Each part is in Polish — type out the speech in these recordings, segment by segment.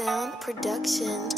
Sound Production.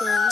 Production.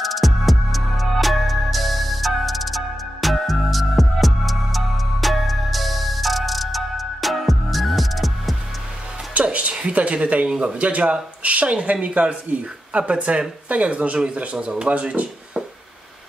Cześć, witajcie detailingowy. Dziadzia, Shine Chemicals i ich APC. Tak jak zdążyłeś zresztą zauważyć,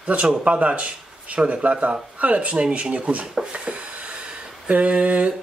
zaczęło padać, środek lata, ale przynajmniej się nie kurzy. Yy,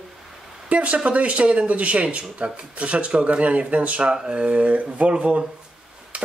Pierwsze podejście 1 do 10, tak troszeczkę ogarnianie wnętrza yy, Volvo.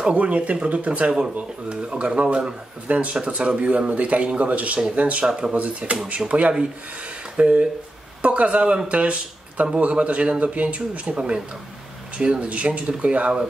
Ogólnie tym produktem całe Volvo yy, ogarnąłem. Wnętrze, to co robiłem, detailingowe czyszczenie wnętrza, propozycja filmu się pojawi. Yy, Pokazałem też, tam było chyba też 1 do 5, już nie pamiętam. Czy 1 do 10 tylko jechałem.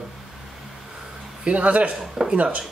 A zresztą, inaczej.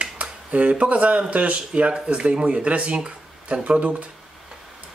Yy, Pokazałem też jak zdejmuję dressing, ten produkt.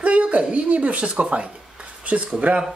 No i okej, i niby wszystko fajnie. Wszystko gra.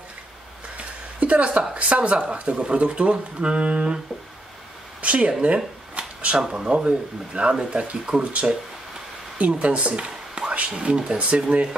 I teraz tak, sam zapach tego produktu. Mm, przyjemny, szamponowy, mydlany, taki kurczę, intensywny. Właśnie, intensywny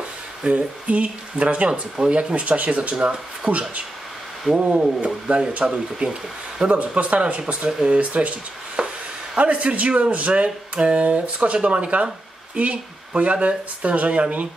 yy, i drażniący. Po jakimś czasie zaczyna wkurzać. Uuu, daje czadu i to pięknie. No dobrze, postaram się yy, streścić. Ale stwierdziłem, że e, wskoczę do Mańka i pojadę z tężeniami,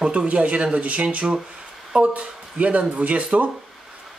bo tu widziałeś 1 do 10, od 1,20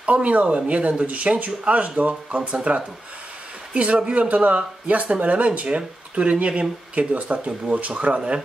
ominąłem 1 do 10 aż do koncentratu. I zrobiłem to na jasnym elemencie, który nie wiem kiedy ostatnio było czochrane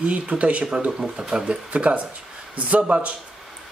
i tutaj się produkt mógł naprawdę wykazać. Zobacz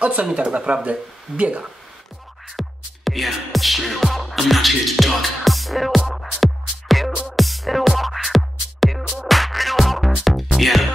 o co mi tak naprawdę biega. Yeah,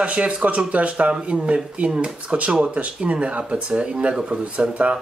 międzyczasie wskoczył też tam inny, in, wskoczyło też inne APC, innego producenta.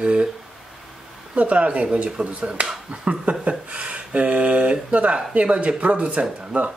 Y, No tak, niech będzie producenta. Y, No tak, niech będzie producenta, no.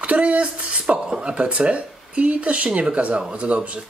Które jest spoko APC i też się nie wykazało za dobrze.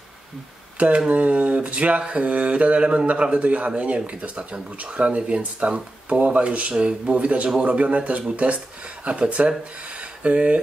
Ten y, w drzwiach, y, ten element naprawdę dojechany. Ja nie wiem kiedy ostatnio on był czochrany, więc tam połowa już y, było widać, że było robione, też był test APC.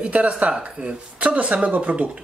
I teraz tak, co do samego produktu.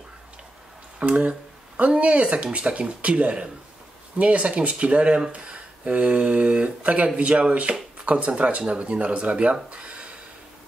On nie jest jakimś takim killerem. Nie jest jakimś killerem. y, Tak jak widziałeś, w koncentracie nawet nie narozrabia.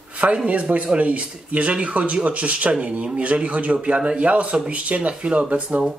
Fajny jest, bo jest oleisty. Jeżeli chodzi o czyszczenie nim, jeżeli chodzi o pianę, ja osobiście na chwilę obecną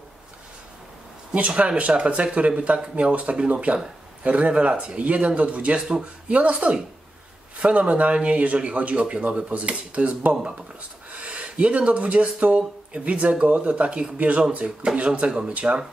nie szukałem jeszcze APC, które by tak miało stabilną pianę. Rewelacja. 1 do 20 i ona stoi. Fenomenalnie, jeżeli chodzi o pionowe pozycje. To jest bomba po prostu. 1 do 20 widzę go do takich bieżących, bieżącego mycia.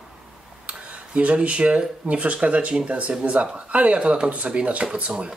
Jeżeli się nie przeszkadza Ci intensywny zapach. Ale ja to na końcu sobie inaczej podsumuję.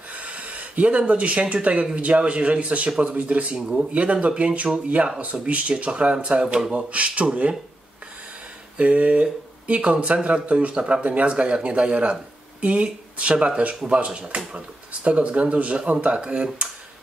1 do 10, tak jak widziałeś, jeżeli chcesz się pozbyć dressingu. 1 do 5, ja osobiście czochrałem całe Volvo szczury. Yy, I koncentrat to już naprawdę miazga jak nie daje rady. I trzeba też uważać na ten produkt. Z tego względu, że on tak, yy,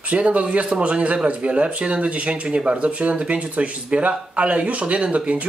przy 1 do 20 może nie zebrać wiele, przy 1 do 10 nie bardzo, przy 1 do 5 coś zbiera, ale już od 1 do 5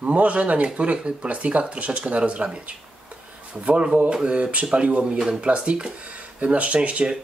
może na niektórych plastikach troszeczkę narozrabiać. Volvo y, przypaliło mi jeden plastik. Na szczęście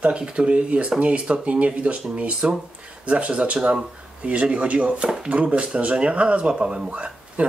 taki, który jest nieistotnie nie w widocznym miejscu. Zawsze zaczynam, jeżeli chodzi o grube stężenia. A, złapałem muchę.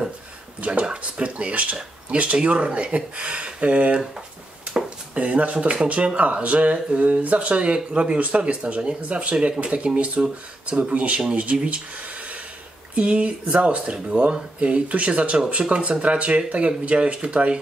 Dziadzia, sprytny jeszcze. Jeszcze jurny. E, e, Na czym to skończyłem? A, że y, zawsze jak robię już srogie stężenie, zawsze w jakimś takim miejscu, co by później się nie zdziwić. I za ostre było. Y, Tu się zaczęło przy koncentracie, tak jak widziałeś tutaj,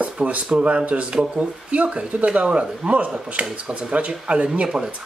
spró- spróbowałem też z boku i okej, tu dało radę. Można poszaleć w koncentracie, ale nie polecam.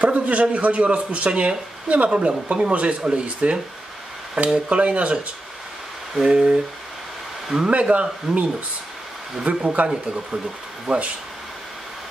Produkt, jeżeli chodzi o rozpuszczenie, nie ma problemu, pomimo że jest oleisty. Yy, Kolejna rzecz. Mega minus. Wypłukanie tego produktu. Właśnie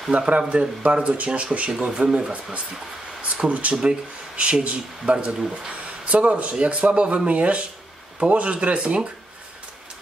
naprawdę bardzo ciężko się go wymywa z plastików. Skurczybyk siedzi bardzo długo. Co gorsze, jak słabo wymyjesz, położysz dressing,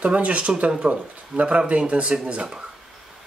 to będziesz czuł ten produkt. Naprawdę intensywny zapach.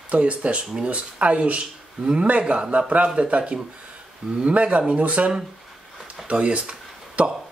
To jest też minus, a już mega, naprawdę takim mega minusem to jest to.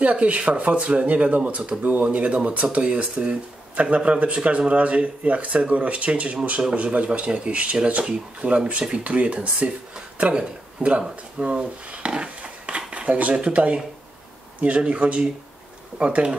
Jakieś farfocle, nie wiadomo co to było, nie wiadomo co to jest. Y, Tak naprawdę przy każdym razie, jak chcę go rozcieńczyć, muszę używać właśnie jakiejś ściereczki, która mi przefiltruje ten syf. Tragedia, dramat. No, także tutaj, jeżeli chodzi o ten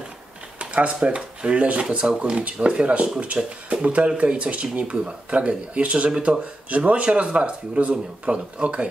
aspekt, leży to całkowicie. Otwierasz, kurczę, butelkę i coś ci w niej pływa. Tragedia. Jeszcze żeby to, żeby on się rozwarstwił, rozumiem, produkt, okej.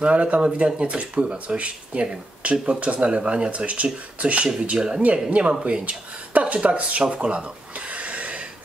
No ale tam ewidentnie coś pływa, coś, nie wiem, czy podczas nalewania coś, czy coś się wydziela, nie wiem, nie mam pojęcia. Tak czy tak, strzał w kolano.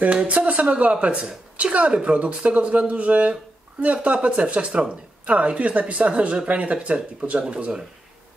Yy, Co do samego APC. Ciekawy produkt z tego względu, że no jak to APC, wszechstronny. A, i tu jest napisane, że pranie tapicerki, pod żadnym pozorem.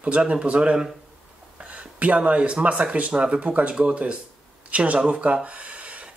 Pod żadnym pozorem. Piana jest masakryczna, wypukać go to jest ciężarówka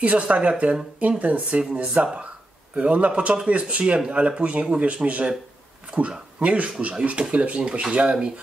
i zostawia ten intensywny zapach. Yy, On na początku jest przyjemny, ale później uwierz mi, że wkurza. Nie już wkurza, już tu chwilę przy nim posiedziałem i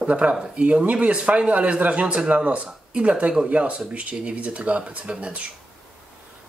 uff, naprawdę. I on niby jest fajny, ale jest drażniący dla nosa. I dlatego ja osobiście nie widzę tego APC we wnętrzu.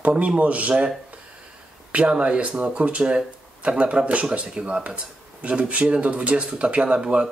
Pomimo, że piana jest, no kurczę, tak naprawdę szukać takiego APC. Żeby przy 1 do 20 ta piana była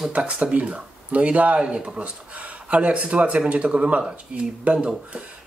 no, tak stabilna. No idealnie po prostu. Ale jak sytuacja będzie tego wymagać i będą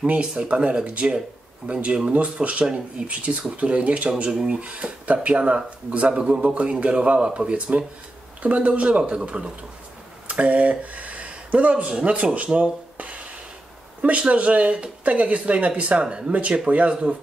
miejsca i panele, gdzie będzie mnóstwo szczelin i przycisków, które nie chciałbym, żeby mi ta piana za głęboko ingerowała, powiedzmy, to będę używał tego produktu. E, no dobrze, no cóż, no myślę, że tak jak jest tutaj napisane, mycie pojazdów,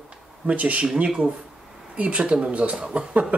mycie silników i przy tym bym został.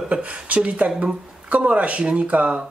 Czyli tak bym, komora silnika,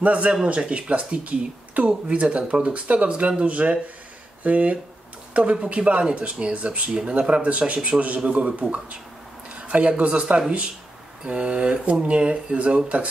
na zewnątrz jakieś plastiki, tu widzę ten produkt z tego względu, że y, to wypukiwanie też nie jest za przyjemne. Naprawdę trzeba się przełożyć, żeby go wypłukać. A jak go zostawisz, y, u mnie tak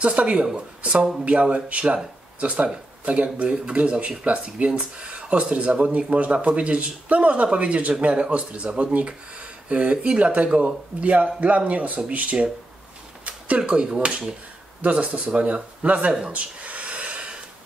zostawiłem go. Są białe ślady. Zostawiam. Tak jakby wgryzał się w plastik, więc ostry zawodnik można powiedzieć, no można powiedzieć, że w miarę ostry zawodnik y, i dlatego ja, dla mnie osobiście tylko i wyłącznie do zastosowania na zewnątrz.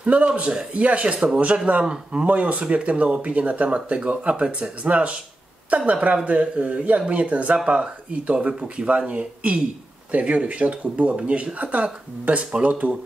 No dobrze, ja się z Tobą żegnam. Moją subiektywną opinię na temat tego APC znasz. Tak naprawdę, y, jakby nie ten zapach i to wypukiwanie i te wióry w środku, byłoby nieźle, a tak, bez polotu.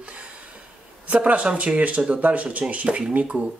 Zapraszam Cię jeszcze do dalszej części filmiku,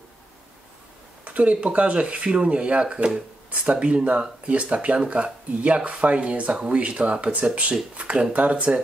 w której pokażę chwilunię, jak y, stabilna jest ta pianka i jak fajnie zachowuje się to APC przy wkrętarce.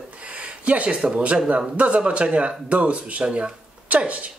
Ja się z Tobą żegnam. Do zobaczenia, do usłyszenia. Cześć!